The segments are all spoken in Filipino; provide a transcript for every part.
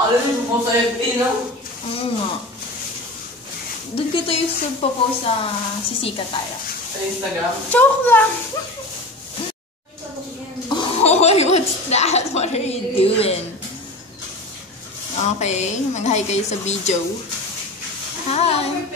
Alam mo po sa FB, no? Oo nga. Doon ko ito yung subpopost sa sisika tayo. Sa Instagram. Joke lang! oh, what's that? What are you doing? Okay, mag-hi kayo sa video. Hi!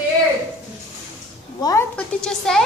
What? What did you say?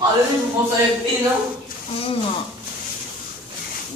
Alam mo po sa FB, no? Oo nga.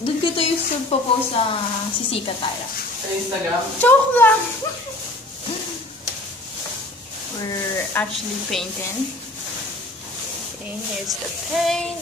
Doon ko ito yung subpopost sa sisika tayo. Sa Instagram. Joke! We're actually painting. Okay, here's the paint.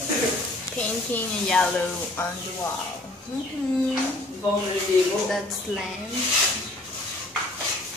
Painting yellow on the wall. Mm-hmm. Ako naliligo. That's Lance.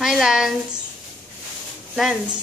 Hi, Lance. Lance,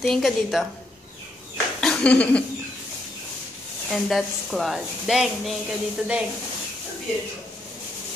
tingin ka dito. And that's Claude. Deng, tingin ka dito, Deng.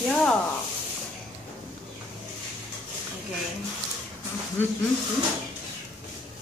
Yeah. Okay.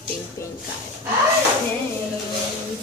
paint, paint tayo. Paint,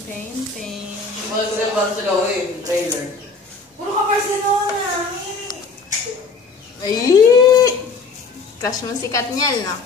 paint, paint. Mag-sell Barcelona eh, trailer. Puro ka Barcelona. Ay! Crush mo si Katniel, no?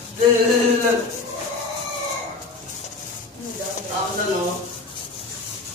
Tapos ano,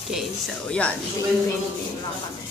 Okay, so, yan. Paint lang kami.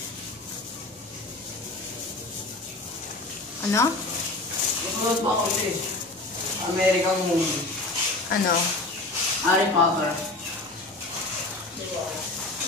Ano? Masulat pa ako siya eh. American movie. Ano? Harry Potter.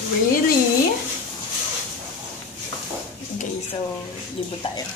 Really? Okay, so, libo tayo.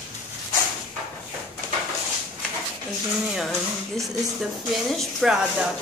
Ito na yun. This is the finished product.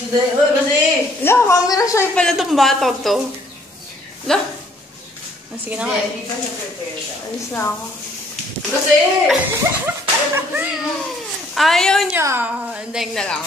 Hindi, oy kasi! La, camera shy pala tong bata to. La. Ah, sige na nga. Hindi pa siya prepared. Alis na ako. Kasi! Ayaw niya. Deng na lang.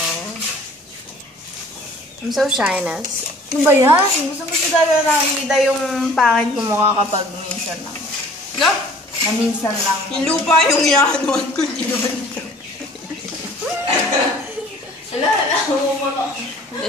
I'm so shyness. Ano ba yan? Gusto mo sa talaga nakikita yung pangit ko mukha kapag minsan lang. La? Na minsan lang. Yung lupa yung inahanuan ko, ito. Wala, wala.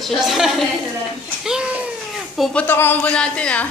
Just... Puputok ang ubo natin ah.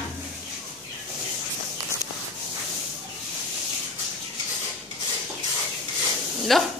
No?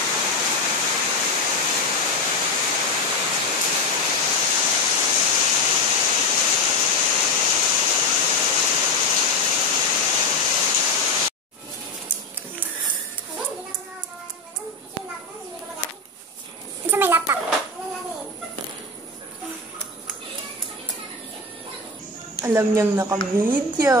Alam niyang naka-video.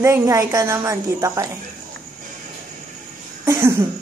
Deng, hi ka naman. Kita ka eh.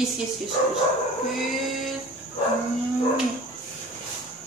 Kiss, kiss, kiss, kiss. Kiss. Mm.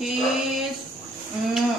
Kiss. Mm.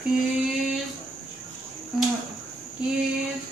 Kiss. Mm. Kiss.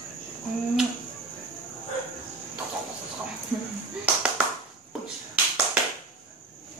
Mm.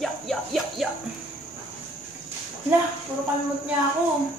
Ya, ya, ya, ya. Lah, puro kalmot niya ako.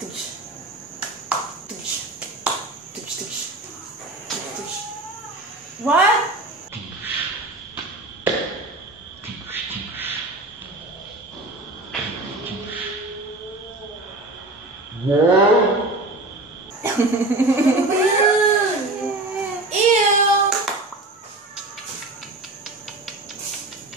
triste.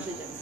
Siya dyan.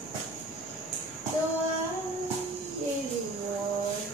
really want.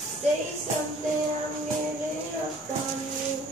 Say something, I'm giving up on you.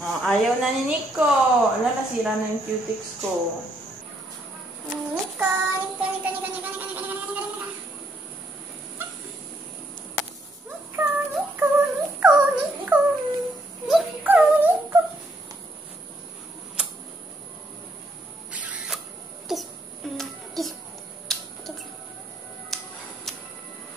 Oh, ayaw na ni Nico. Ala, nasira na yung cutics ko.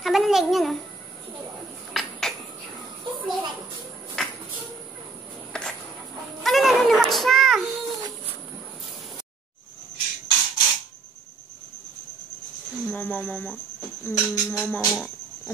Haba ng leg niya, no? Ano na, luluhak siya? Mama, mama. Mm, mama,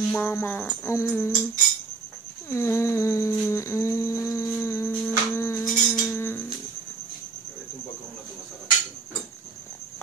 mama. Um.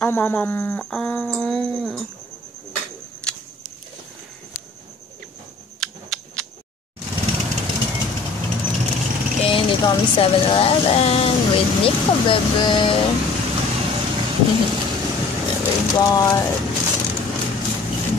ஆமாம் ஆமாம் And it comes 7-Eleven with Nico Bebe. we bought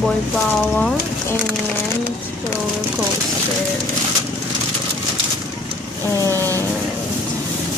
Boy Power and roller coaster.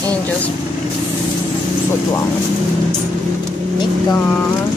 and just foot long. Nikon.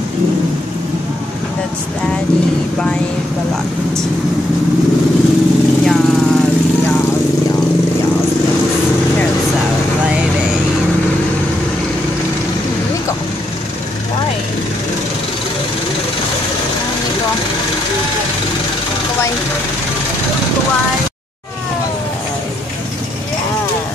That's Daddy buying the lot.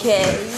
Okay.